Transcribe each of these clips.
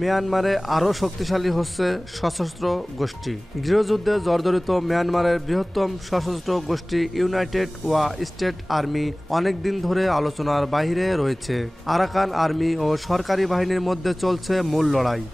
মিয়ানমারে আরও শক্তিশালী হচ্ছে সশস্ত্র গোষ্ঠী। গৃহযুদ্ধে জর্জরিত মিয়ানমারের বৃহত্তম সশস্ত্র গোষ্ঠী ইউনাইটেড ওয়া স্টেট আর্মি অনেকদিন ধরে আলোচনার বাইরে রয়েছে। আরাকান আর্মি ও সরকারি বাহিনীর মধ্যে চলছে মূল লড়াই।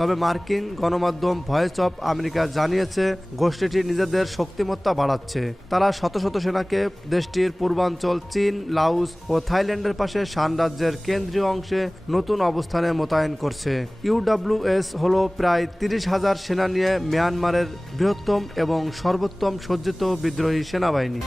তবে মার্কিন গণমাধ্যম ভয়েস অফ আমেরিকা জানিয়েছে, গোষ্ঠীটি নিজেদের শক্তিমত্তা বাড়াচ্ছে। তারা শত শত সেনাকে দেশটির পূর্বাঞ্চল চীন লাউস ও থাইল্যান্ডের পাশে শান রাজ্যের কেন্দ্রীয় অংশে নতুন অবস্থানে মোতায়েন করছে। ইউডাব্লিউএস হল প্রায় তিরিশ হাজার সেনা নিয়ে মিয়ানমারের বৃহত্তম এবং সর্বোত্তম সজ্জিত বিদ্রোহী সেনাবাহিনী।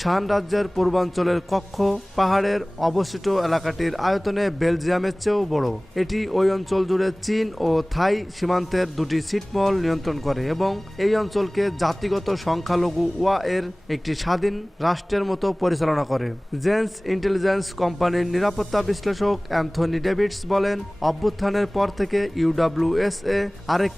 শান রাজ্যের পূর্বাঞ্চলের কক্ষ পাহাড়ের অবশিষ্ট এলাকাটির আয়তনে বেলজিয়ামের চেয়েও বড়। এটি ওই অঞ্চল জুড়ে চীন ও থাই সীমান্তের দুটি ছিটমহল নিয়ন্ত্রণ করে এবং এই অঞ্চলকে জাতিগত সংখ্যালঘু ওয়া এর একটি স্বাধীন রাষ্ট্রের মতো পরিচালনা করে। জেন্স ইন্টেলিজেন্স কোম্পানির নিরাপত্তা বিশ্লেষক অ্যান্থনি ডেভিডস বলেন, অভ্যুত্থানের পর থেকে ইউডাব্লিউএসএ আরেক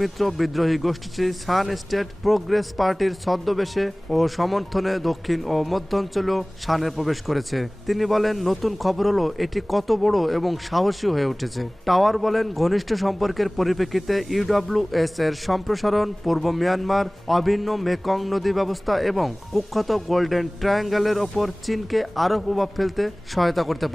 মিত্র বিদ্রোহী গোষ্ঠীটি সান স্টেট প্রোগ্রেস পার্টির ছদ্মবেশে ও সমর্থনে দক্ষিণ ও মধ্যাঞ্চলেও শানে প্রবেশ করেছে। তিনি বলেন, নতুন খবর হলো, এটি কত বড় এবং সাহসী হয়ে উঠেছে। টাওয়ার বলেন, ঘনিষ্ঠ সম্পর্কের পরিপ্রেক্ষিতে ইউডব্লিউএস এর সম্প্রসারণ, পূর্ব মিয়ানমার, অভিন্ন মেকং নদী ব্যবস্থা এবং কুখ্যাত গোল্ডেন ট্রায়াঙ্গেলের ওপর চীনকে আরও প্রভাব ফেলতে সহায়তা করতে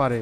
পারে।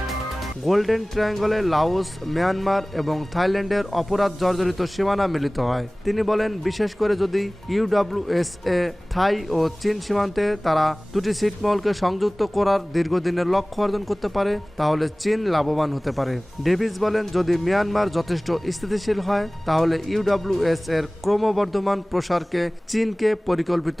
গোল্ডেন ট্রায়াঙ্গলে লাওস, মিয়ানমার এবং থাইল্যান্ডের অপরাধ জর্জরিত সীমানা মিলিত হয়। তিনি বলেন, বিশেষ করে যদি ইউডাব্লিউএস এ, থাই ও চীন সীমান্তে তারা দুটি ছিটমহলকে সংযুক্ত করার দীর্ঘদিনের লক্ষ্য অর্জন করতে পারে, তাহলে চীন লাভবান হতে পারে। ডেভিস বলেন, যদি মিয়ানমার যথেষ্ট স্থিতিশীল হয়, তাহলে ইউডাব্লিউএস এর ক্রমবর্ধমান প্রসারকে চীনকে পরিকল্পিত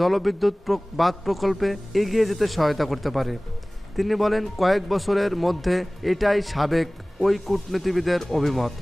জলবিদ্যুৎ বাঁধ প্রকল্পে এগিয়ে যেতে সহায়তা করতে পারে। তিনি বলেন কয়েক বছরের মধ্যে এটাই সাবেক ওই কূটনীতিবিদের অভিমত।